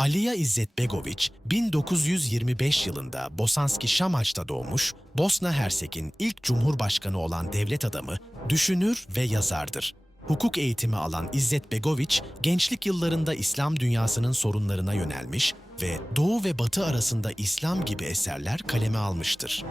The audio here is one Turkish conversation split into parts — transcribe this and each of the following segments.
Aliya İzzet Begoviç 1925 yılında Bosanski Şamaç'ta doğmuş, Bosna Hersek'in ilk cumhurbaşkanı olan devlet adamı, düşünür ve yazardır. Hukuk eğitimi alan İzzet Begoviç, gençlik yıllarında İslam dünyasının sorunlarına yönelmiş ve Doğu ve Batı arasında İslam gibi eserler kaleme almıştır.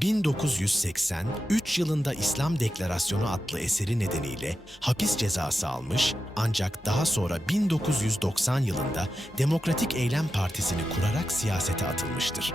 1983 yılında İslam Deklarasyonu adlı eseri nedeniyle hapis cezası almış ancak daha sonra 1990 yılında Demokratik Eylem Partisi'ni kurarak siyasete atılmıştır.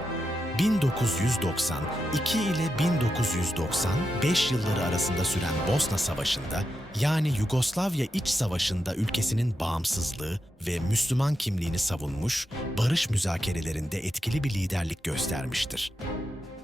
1992 ile 1995 yılları arasında süren Bosna Savaşı'nda yani Yugoslavya İç Savaşı'nda ülkesinin bağımsızlığı ve Müslüman kimliğini savunmuş, barış müzakerelerinde etkili bir liderlik göstermiştir.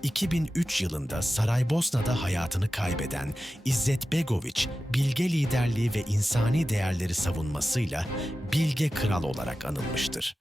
2003 yılında Saraybosna'da hayatını kaybeden İzzet Begoviç, bilge liderliği ve insani değerleri savunmasıyla Bilge Kral olarak anılmıştır.